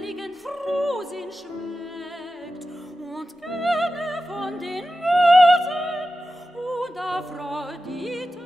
heiligen Frohsinn schmeckt und gerne von den Musen und Aphrodites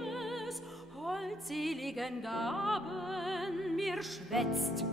holdseligen Gaben mir schwätzt.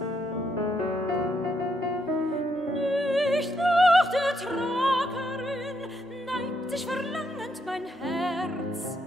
Nicht nach der Tragerin neigt sich verlangend mein Herz.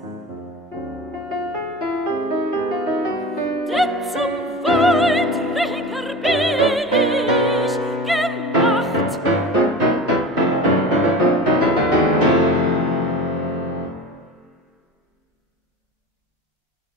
Detze